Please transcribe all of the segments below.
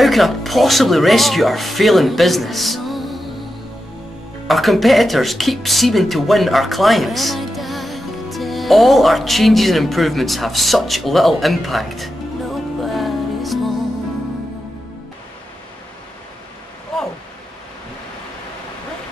How can I possibly rescue our failing business? Our competitors keep seeming to win our clients. All our changes and improvements have such little impact. Oh.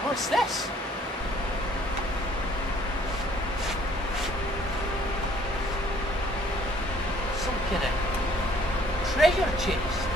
What's this? Some kind of treasure chest.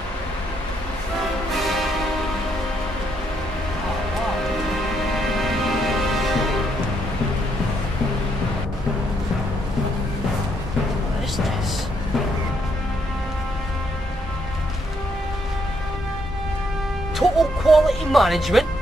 Total quality management?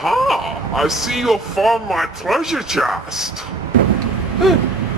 Aha! I see you found my treasure chest. Who,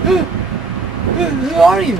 who who are you?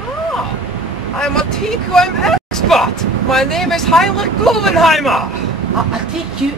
Ah, I'm a TQM expert. My name is Heinrich Gulvenheimer. I, I take you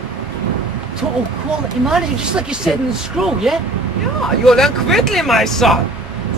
total quality management, just like you said in the scroll, yeah? Yeah, you'll learn quickly, my son.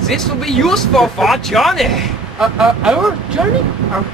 This will be useful for our journey. Uh, uh, our journey? Our,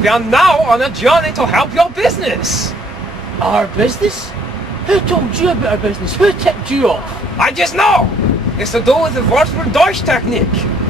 we are now on a journey to help your business. Our business? Who told you about our business? Who tipped you off? I just know. It's to do with the Würzburg Deutsch technique.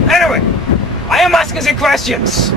Anyway, I am asking the questions.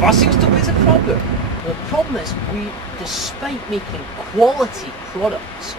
What seems to be the problem? The problem is we, despite making quality products,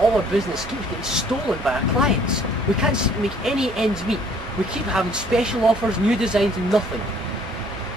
all our business keeps getting stolen by our clients. We can't make any ends meet. We keep having special offers, new designs, and nothing.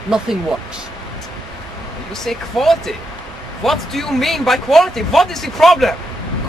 Nothing works. You say quality. What do you mean by quality? What is the problem?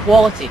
Quality.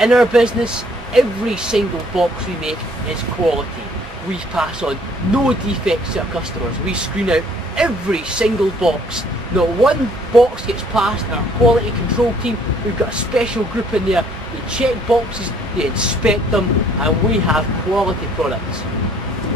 In our business, every single box we make is quality. We pass on no defects to our customers. We screen out every single box. Not one box gets past our quality control team. We've got a special group in there. They check boxes, they inspect them, and we have quality products.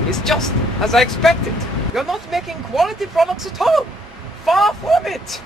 It's just as I expected. You're not making quality products at all. Far from it.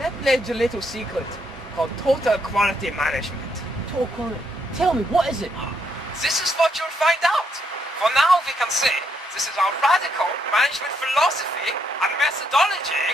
Let me let you a little secret called total quality management. Total quality. Tell me, what is it? This is what you'll find out. For now, we can say this is our radical management philosophy and methodology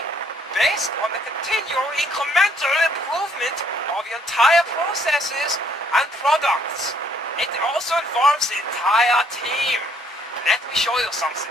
based on the continual incremental improvement of the entire processes and products. It also involves the entire team. Let me show you something.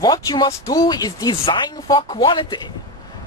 What you must do is design for quality.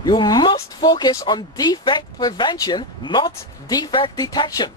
You must focus on defect prevention, not defect detection.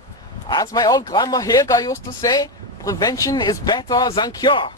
As my old grandma Helga used to say, prevention is better than cure.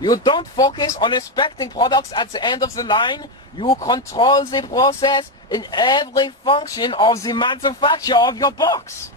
You don't focus on inspecting products at the end of the line, you control the process in every function of the manufacture of your box.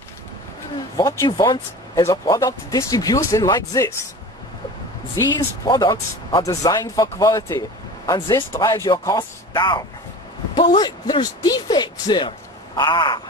What you want is a product distribution like this. These products are designed for quality, and this drives your costs down. But look, there's defects there. Ah,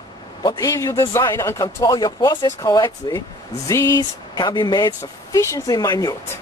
but if you design and control your process correctly, these can be made sufficiently minute.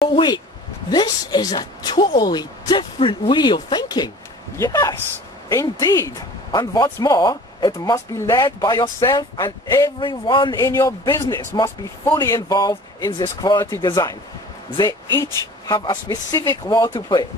But wait, this is a totally different way of thinking. Yes, indeed. And what's more, it must be led by yourself and everyone in your business must be fully involved in this quality design. They each have a specific role to play.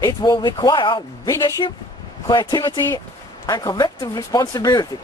It will require leadership, creativity, and collective responsibility.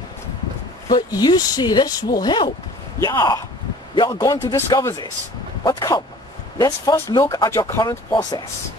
But you say this will help. Yeah, you're going to discover this. But come, let's first look at your current process.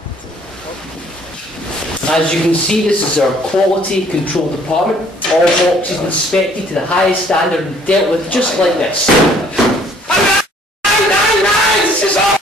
As you can see, this is our quality control department. All boxes inspected to the highest standard and dealt with just like this. Nine, nine, nine, this is all.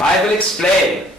I will explain.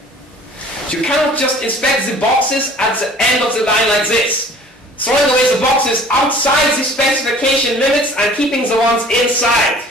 You cannot just inspect the boxes at the end of the line like this. Throwing away the boxes outside the specification limits and keeping the ones inside.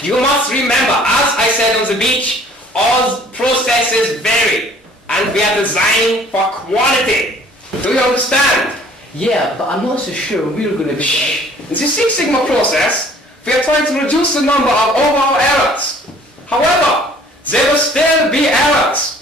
You must remember, as I said on the beach, all processes vary and we are designing for quality. Do you understand? Yeah, but I'm not so sure we're going to be... In the Six Sigma process, we are trying to reduce the number of overall errors. However, there will still be errors.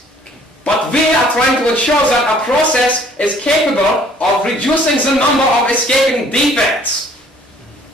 But we are trying to ensure that a process is capable of reducing the number of escaping defects.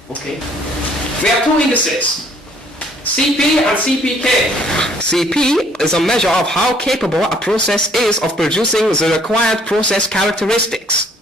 Okay. We have two indices, CP and CPK. CP is a measure of how capable a process is of producing the required process characteristics.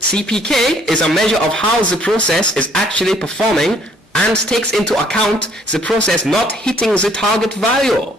CPK is a measure of how the process is actually performing and takes into account the process not hitting the target value.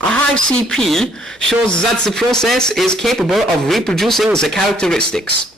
A high CP shows that the process is capable of reproducing the characteristics.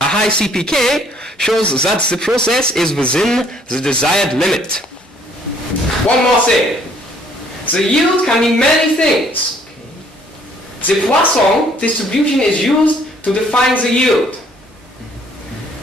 A high CPK shows that the process is within the desired limit. One more thing. The yield can mean many things. The Poisson distribution is used to define the yield.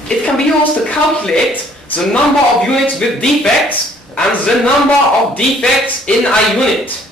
It can be used to calculate the number of units with defects and the number of defects in a unit.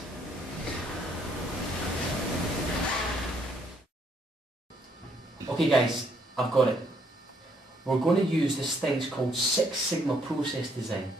Okay guys, I've got it. We're going to use this thing called Six Sigma process design.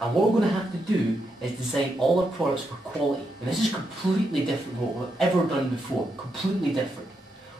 And what we're going to have to do is design all our products for quality. And this is completely different from what we've ever done before. Completely different.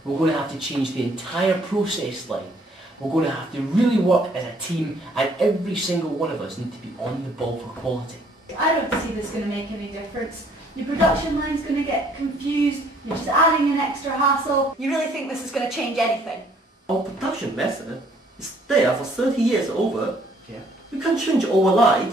We're going to have to change the entire process line. We're going to have to really work as a team and every single one of us need to be on the ball for quality. I don't see this going to make any difference. Your production line's going to get confused. You're just adding an extra hassle. You really think this is going to change anything? Our production method is there for 30 years over. Yeah. You can't change overnight.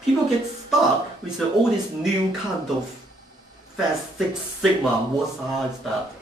People get stuck with the, all this new kind of fast Six Sigma. What is that?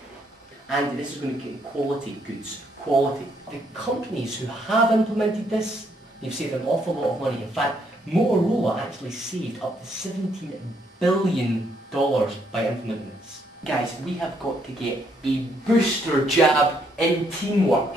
And this is going to get quality goods. Quality. The companies who have implemented this, they've saved an awful lot of money. In fact, Motorola actually saved up to 17 billion dollars by implementing this. Guys, we have got to get a booster jab in teamwork.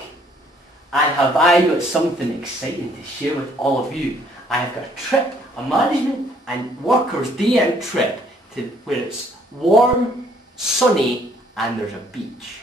And have I got something exciting to share with all of you. I have got a trip, a management and workers day out trip to where it's warm, sunny and there's a beach.